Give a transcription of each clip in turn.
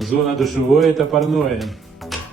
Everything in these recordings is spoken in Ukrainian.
Зона душової та парної.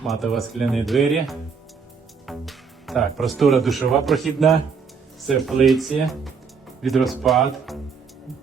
Матово скляні двері. Так, простора душова прохідна. Все в плитці. Відрозпад.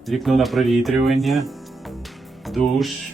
Вікно на провітрювання. Душ.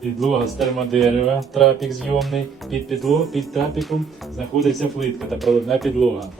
Підлога з термодерева, трапік зйомний. Під підлогу, під трапіком знаходиться плитка та проливна підлога.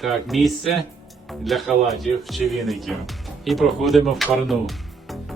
Так, місце для халатів чи віників. І проходимо в парну.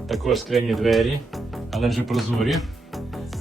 Також скляні двері, але вже прозорі.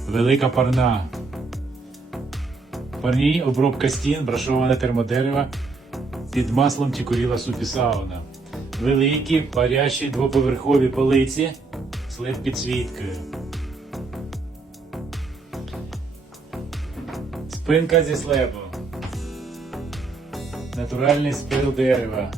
Велика парна. В парній обробка стін, брашоване термодерево. Під маслом тікуріла супі сауна. Великі парящі двоповерхові полиці з led підсвіткою. Спинка зі слебу. Натуральний спил дерева.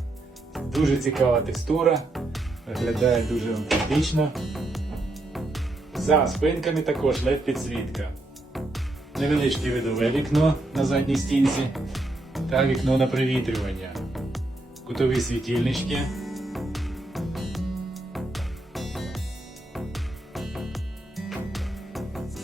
Дуже цікава текстура. Виглядає дуже автентично. За спинками також led підсвітка. Невеличке видове вікно на задній стінці та вікно на привітрювання. Кутові світильнички.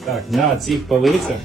Так, на цих полицях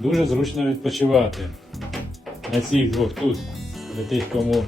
дуже зручно відпочивати. На цих двох тут, для тих, кому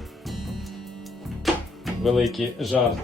великий жар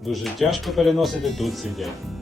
дуже тяжко переносити, тут сидять.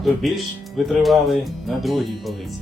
Хто більш витривалий на другій полиці.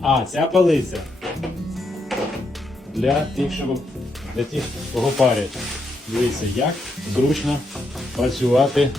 А ця полиця для тих, щоб для тих, кого парять. Дивіться, як зручно працювати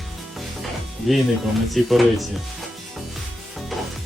війником на цій полиці.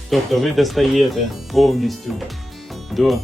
Тобто ви достаєте повністю до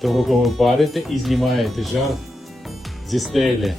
того, кого парите, і знімаєте жар зі стелі.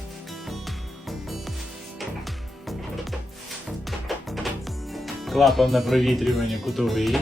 Клапан на провітрювання кутовий.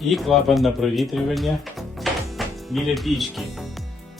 І клапан на провітрювання біля пічки.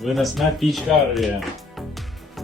Виносна піч Харвія.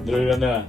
Дров'яна.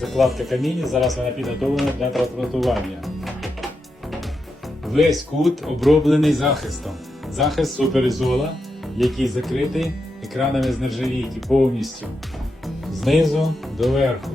Закладка каміння, зараз вона підготовлена для транспортування. Весь кут оброблений захистом. Захист суперізола, який закритий екранами з нержавійки повністю. Знизу до верху.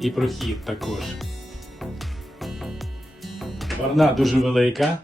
І прохід також. Парна дуже велика.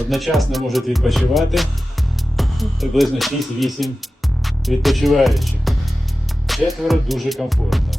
Одночасно можуть відпочивати приблизно 6-8 відпочиваючих. Четверо дуже комфортно.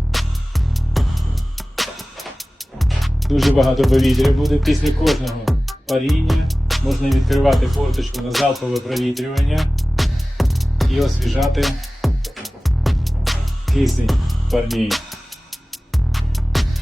Дуже багато повітря буде після кожного паріння. Можна відкривати форточку на залпове провітрювання і освіжати кисень парній.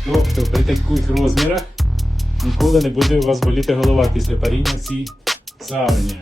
Тобто при таких розмірах ніколи не буде у вас боліти голова після паріння в цій сауні.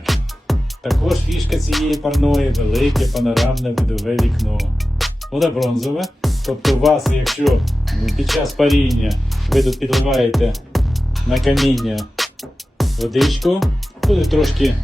Також фішка цієї парної велике панорамне видове вікно. Воно бронзове. Тобто у вас, якщо під час паріння ви тут підливаєте на каміння водичку, буде трошки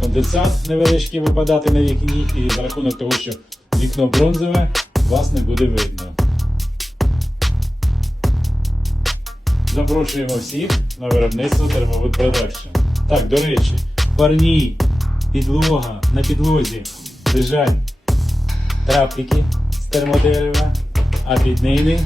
конденсат невеличкий випадати на вікні, і за рахунок того, що вікно бронзове, вас не буде видно. Запрошуємо всіх на виробництво Thermowood Production. Так, до речі, парні, підлога, на підлозі лежать трапики з термодерева, а під ними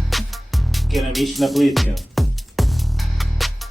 керамічна плитка.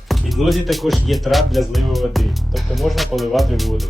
В підлозі також є трап для зливу води, тобто можна поливати воду.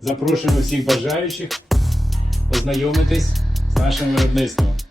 Запрошуємо всіх бажаючих ознайомитись нашим виробництвом.